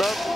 up.